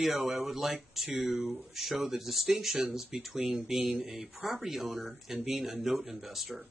video, I would like to show the distinctions between being a property owner and being a note investor.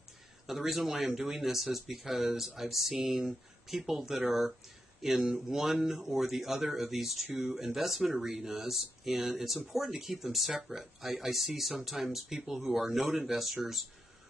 Now, the reason why I'm doing this is because I've seen people that are in one or the other of these two investment arenas, and it's important to keep them separate. I, I see sometimes people who are note investors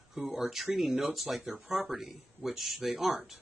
who are treating notes like their property, which they aren't.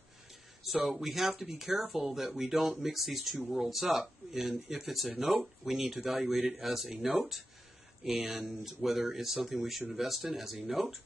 So we have to be careful that we don't mix these two worlds up. And if it's a note, we need to evaluate it as a note and whether it's something we should invest in as a note.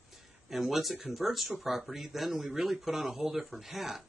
And once it converts to a property, then we really put on a whole different hat.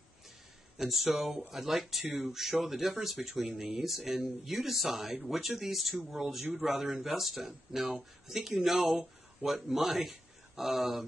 And so I'd like to show the difference between these, and you decide which of these two worlds you would rather invest in. Now, I think you know what my uh,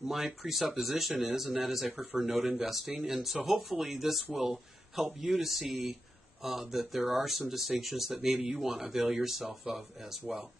my presupposition is, and that is I prefer note investing. And so hopefully this will help you to see uh, that there are some distinctions that maybe you want to avail yourself of as well.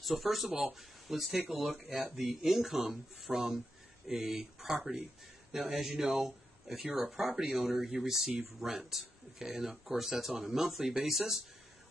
So first of all, let's take a look at the income from a property. Now, as you know, if you're a property owner, you receive rent. Okay, and of course that's on a monthly basis,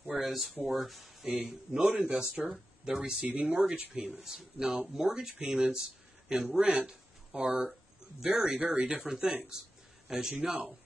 whereas for a note investor, they're receiving mortgage payments. Now, mortgage payments and rent are very, very different things, as you know.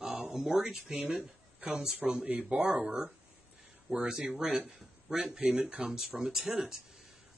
Uh, a mortgage payment comes from a borrower, whereas a rent rent payment comes from a tenant.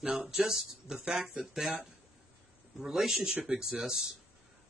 Now, just the fact that that relationship exists,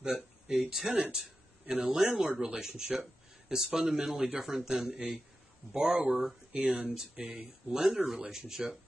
that a tenant and a landlord relationship is fundamentally different than a borrower and a lender relationship,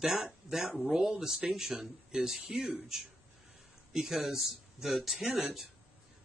that that role distinction is huge because the tenant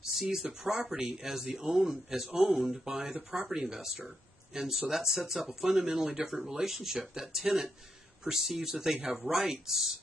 sees the property as the own as owned by the property investor. And so that sets up a fundamentally different relationship. That tenant perceives that they have rights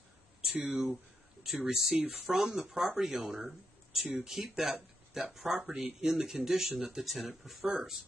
to to receive from the property owner to keep that that property in the condition that the tenant prefers.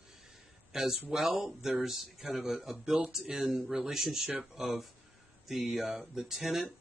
As well, there's kind of a, a built-in relationship of the uh, the tenant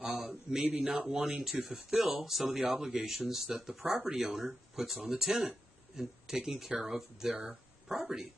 uh, maybe not wanting to fulfill some of the obligations that the property owner puts on the tenant in taking care of their property.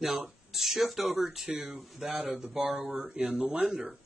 Now, shift over to that of the borrower and the lender.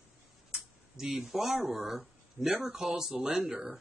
The borrower never calls the lender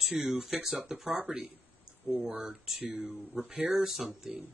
to fix up the property or to repair something.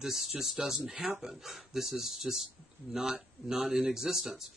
This just doesn't happen. This is just not not in existence.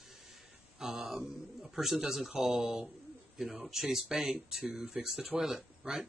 Um, a person doesn't call, you know, Chase Bank to fix the toilet, right?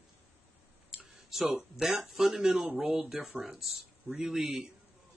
So that fundamental role difference really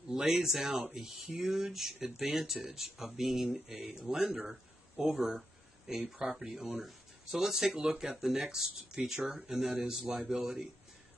lays out a huge advantage of being a lender over a property owner. So let's take a look at the next feature, and that is liability.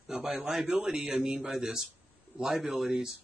Now, by liability, I mean by this liabilities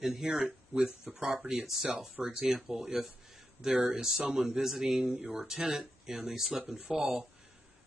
inherent with the property itself. For example, if there is someone visiting your tenant and they slip and fall,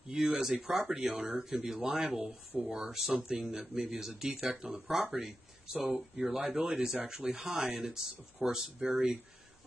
you as a property owner can be liable for something that maybe is a defect on the property. So your liability is actually high, and it's, of course, very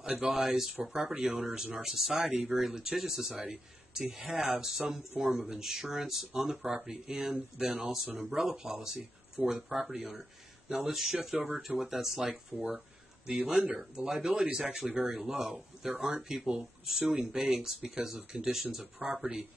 advised for property owners in our society, very litigious society, to have some form of insurance on the property and then also an umbrella policy for the property owner. Now let's shift over to what that's like for the lender. The liability is actually very low. There aren't people suing banks because of conditions of property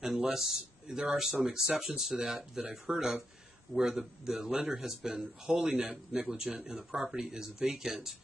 unless there are some exceptions to that that I've heard of where the, the lender has been wholly ne negligent and the property is vacant.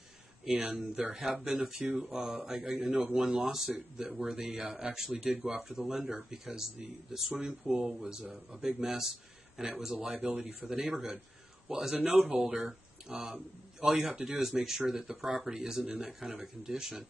And there have been a few, uh, I, I, know of one lawsuit that where they uh, actually did go after the lender because the, the swimming pool was a, a big mess and it was a liability for the neighborhood. Well, as a note holder, um, all you have to do is make sure that the property isn't in that kind of a condition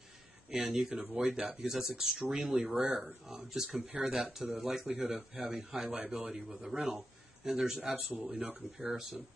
and you can avoid that because that's extremely rare. Uh, just compare that to the likelihood of having high liability with a rental, and there's absolutely no comparison.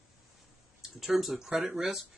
In terms of credit risk,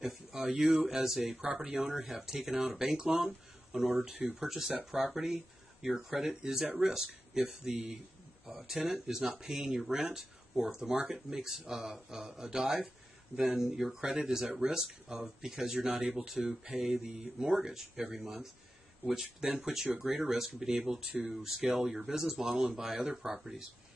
if uh, you as a property owner have taken out a bank loan in order to purchase that property, your credit is at risk. If the uh, tenant is not paying your rent or if the market makes uh, a dive, then your credit is at risk of because you're not able to pay the mortgage every month, which then puts you at greater risk of being able to scale your business model and buy other properties.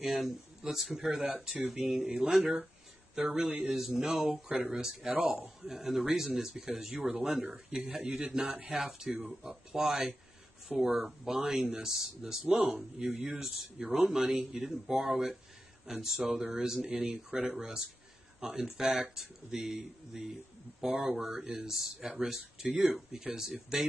And let's compare that to being a lender. there really is no credit risk at all. And the reason is because you were the lender. You, you did not have to apply for buying this, this loan. You used your own money, you didn't borrow it, and so there isn't any credit risk. Uh, in fact, the, the borrower is at risk to you because if they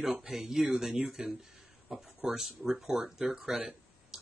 don't pay you, then you can, of course, report their credit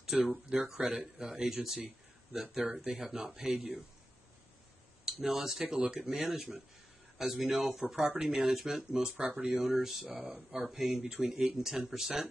to their credit uh, agency that they have not paid you. Now let's take a look at management. As we know, for property management, most property owners uh, are paying between 8 and 10 percent,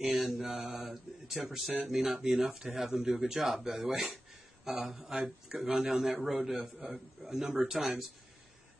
and uh, 10 percent may not be enough to have them do a good job, by the way. Uh, I've gone down that road a, a, a, number of times.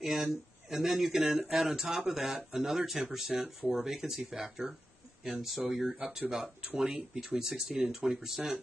And, and then you can add on top of that another 10% for vacancy factor. And so you're up to about 20, between 16 and 20%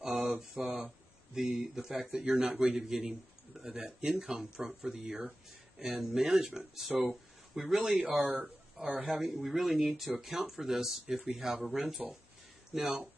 of uh, the, the fact that you're not going to be getting that income from, for the year and management. So we really are, are having, we really need to account for this if we have a rental. Now,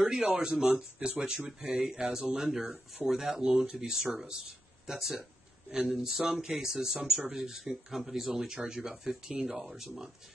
$30 a month is what you would pay as a lender for that loan to be serviced. That's it. And in some cases, some servicing companies only charge you about $15 a month.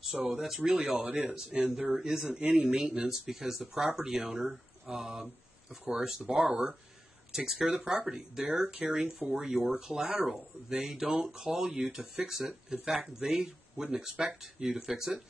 So that's really all it is. And there isn't any maintenance because the property owner, um, of course, the borrower, takes care of the property. They're caring for your collateral. They don't call you to fix it. In fact, they wouldn't expect you to fix it.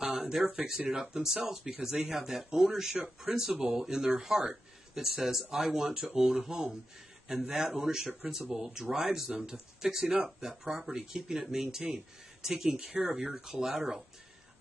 Uh, they're fixing it up themselves because they have that ownership principle in their heart that says, I want to own a home. And that ownership principle drives them to fixing up that property, keeping it maintained, taking care of your collateral.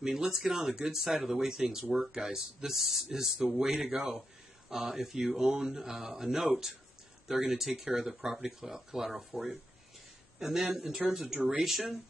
I mean, let's get on the good side of the way things work, guys. This is the way to go. Uh, if you own uh, a note, they're going to take care of the property collateral for you. And then in terms of duration,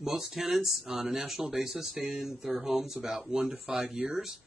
most tenants on a national basis stay in their homes about one to five years.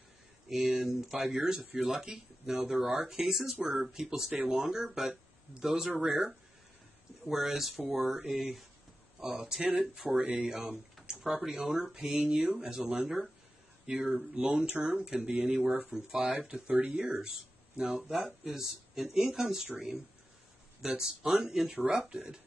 And five years if you're lucky. Now, there are cases where people stay longer, but those are rare. Whereas for a tenant, for a um, property owner paying you as a lender, your loan term can be anywhere from 5 to 30 years. Now, that is an income stream that's uninterrupted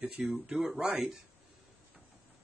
if you do it right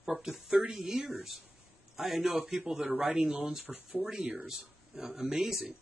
for up to 30 years. I know of people that are writing loans for 40 years. Uh, amazing.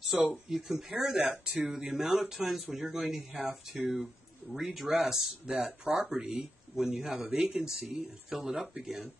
So you compare that to the amount of times when you're going to have to redress that property when you have a vacancy and fill it up again.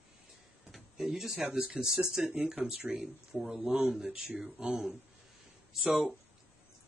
And you just have this consistent income stream for a loan that you own. So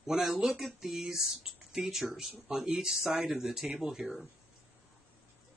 when I look at these features on each side of the table here,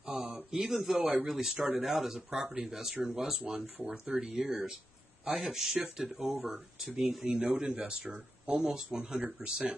uh, even though I really started out as a property investor and was one for 30 years, I have shifted over to being a note investor almost 100%.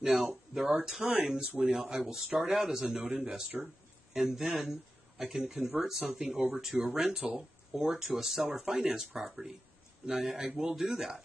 Now, there are times when I will start out as a note investor and then I can convert something over to a rental or to a seller finance property. And I, I will do that.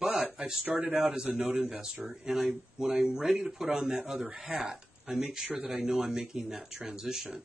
But I've started out as a note investor, and I, when I'm ready to put on that other hat, I make sure that I know I'm making that transition.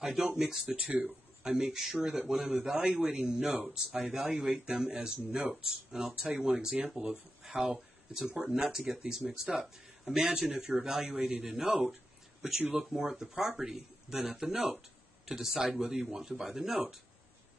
I don't mix the two. I make sure that when I'm evaluating notes, I evaluate them as notes. And I'll tell you one example of how it's important not to get these mixed up. Imagine if you're evaluating a note, but you look more at the property than at the note to decide whether you want to buy the note.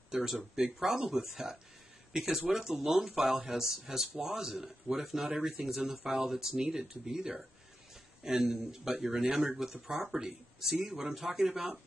There's a big problem with that. Because what if the loan file has, has flaws in it? What if not everything's in the file that's needed to be there? And but you're enamored with the property. See what I'm talking about?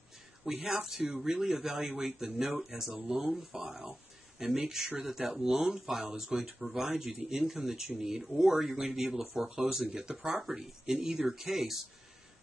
We have to really evaluate the note as a loan file and make sure that that loan file is going to provide you the income that you need or you're going to be able to foreclose and get the property. In either case,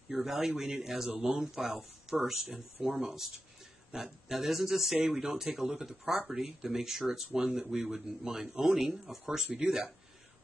you're evaluating it as a loan file first and foremost. That, that isn't to say we don't take a look at the property to make sure it's one that we wouldn't mind owning. Of course, we do that.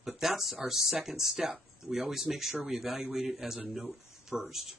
But that's our second step. We always make sure we evaluate it as a note first.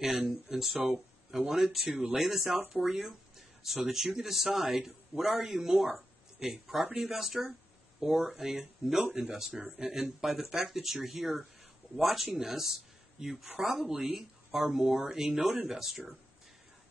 And, and so I wanted to lay this out for you so that you can decide what are you more, a property investor or a note investor? And, and by the fact that you're here watching this, you probably are more a note investor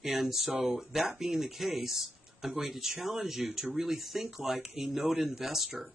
and so, that being the case, I'm going to challenge you to really think like a note investor.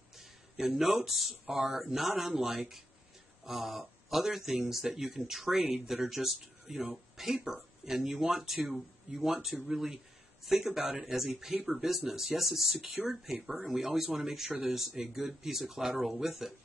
Know, notes are not unlike uh, other things that you can trade that are just you know paper, and you want to you want to really think about it as a paper business. Yes, it's secured paper, and we always want to make sure there's a good piece of collateral with it.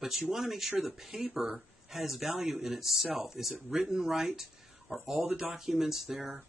But you want to make sure the paper has value in itself. Is it written right? Are all the documents there?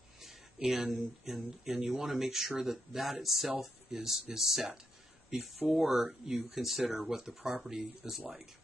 And, and, and you want to make sure that that itself is, is set before you consider what the property is like.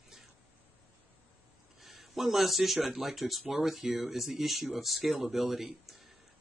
One last issue I'd like to explore with you is the issue of scalability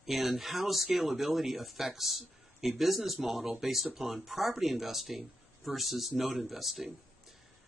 and how scalability affects a business model based upon property investing versus note investing.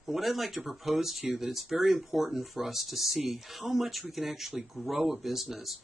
And what I'd like to propose to you that it's very important for us to see how much we can actually grow a business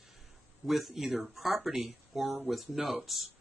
with either property or with notes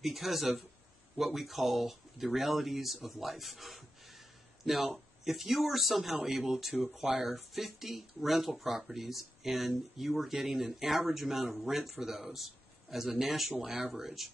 because of what we call the realities of life. now, if you were somehow able to acquire 50 rental properties and you were getting an average amount of rent for those as a national average,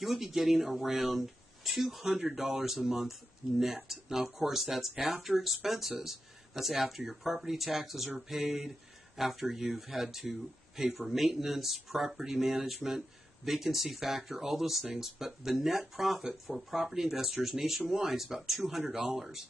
you would be getting around $200 a month net. Now, of course, that's after expenses. That's after your property taxes are paid, after you've had to pay for maintenance, property management, vacancy factor, all those things. But the net profit for property investors nationwide is about $200.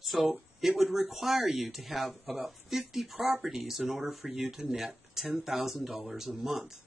So it would require you to have about 50 properties in order for you to net $10,000 a month.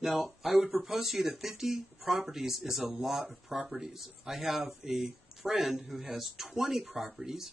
Now, I would propose to you that 50 properties is a lot of properties. I have a friend who has 20 properties,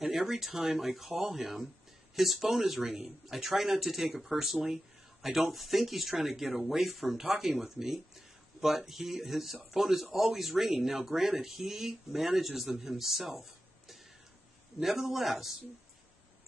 and every time I call him, his phone is ringing. I try not to take it personally. I don't think he's trying to get away from talking with me, but he his phone is always ringing. Now, granted, he manages them himself. Nevertheless,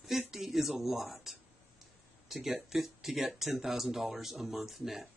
50 is a lot to get 50, to get $10,000 a month net.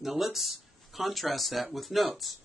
Now let's contrast that with notes.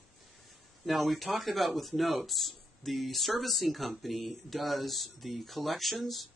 Now we've talked about with notes, the servicing company does the collections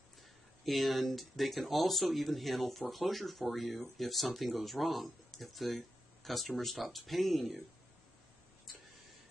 and they can also even handle foreclosure for you if something goes wrong, if the customer stops paying you.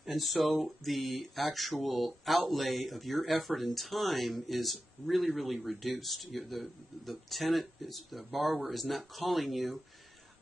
And so the actual outlay of your effort and time is really, really reduced. The, the tenant, is, the borrower is not calling you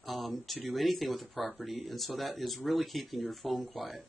um, to do anything with the property, and so that is really keeping your phone quiet.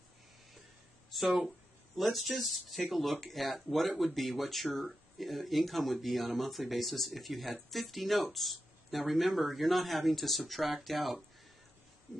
So let's just take a look at what it would be, what your income would be on a monthly basis if you had 50 notes. Now remember, you're not having to subtract out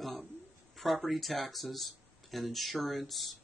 um, property taxes and insurance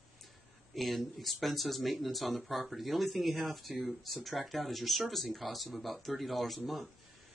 and expenses, maintenance on the property. The only thing you have to subtract out is your servicing costs of about $30 a month.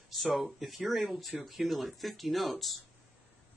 So if you're able to accumulate 50 notes,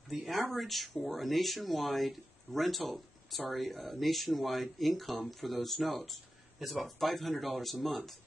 the average for a nationwide rental, sorry, nationwide income for those notes is about $500 a month.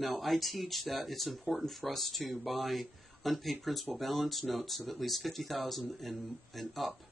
Now, I teach that it's important for us to buy unpaid principal balance notes of at least 50000 and, and up.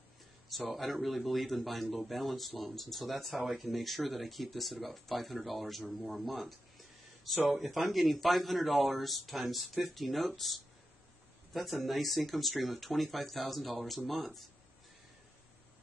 So I don't really believe in buying low balance loans, and so that's how I can make sure that I keep this at about $500 or more a month. So if I'm getting $500 times 50 notes, that's a nice income stream of $25,000 a month.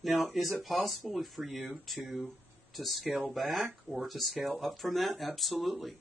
Now, is it possible for you to to scale back or to scale up from that? Absolutely.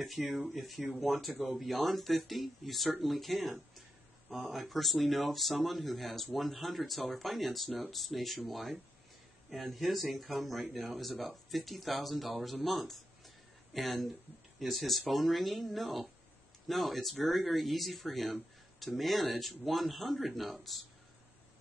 If you if you want to go beyond 50, you certainly can. Uh, I personally know of someone who has 100 seller finance notes nationwide, and his income right now is about $50,000 a month. And is his phone ringing? No. No, it's very, very easy for him to manage 100 notes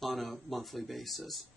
on a monthly basis.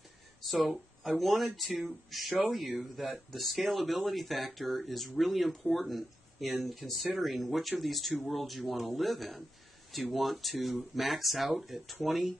So I wanted to show you that the scalability factor is really important in considering which of these two worlds you want to live in. Do you want to max out at 20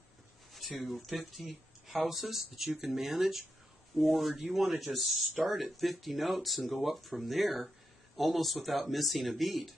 to 50 houses that you can manage? Or do you want to just start at 50 notes and go up from there almost without missing a beat.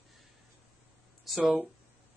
So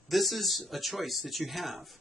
this is a choice that you have.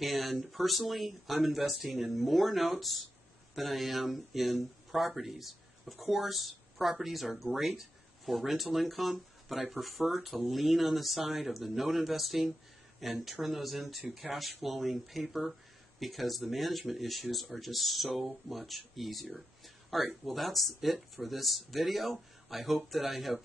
And personally, I'm investing in more notes than I am in properties. Of course, properties are great for rental income, but I prefer to lean on the side of the note investing and turn those into cash flowing paper because the management issues are just so much easier. All right, well, that's it for this video. I hope that I have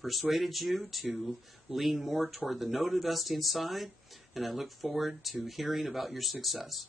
persuaded you to lean more toward the note investing side, and I look forward to hearing about your success.